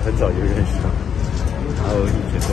很早就认识了，然后一直在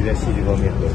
一在戏剧方面合作，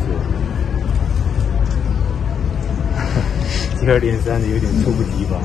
接二连三的有点猝不及防，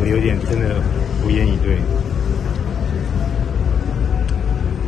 我有点真的无言以对，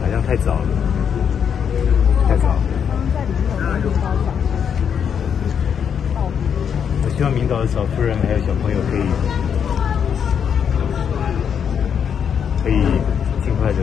好像太早了，太早。我希望明早的早夫人还有小朋友可以。快的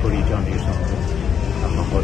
脱离这样的一个伤痛，好好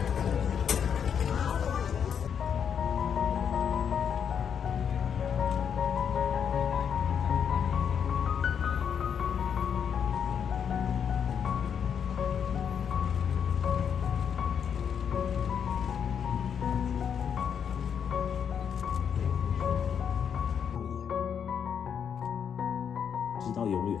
到永远，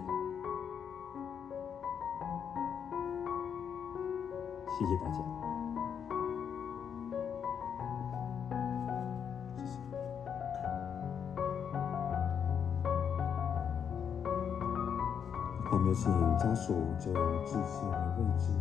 谢谢大家。好，有请家属就致谢的位置，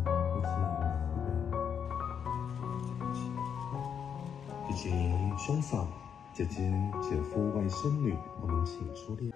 以及兄嫂。姐姐、姐夫、外甥女，我们请出列。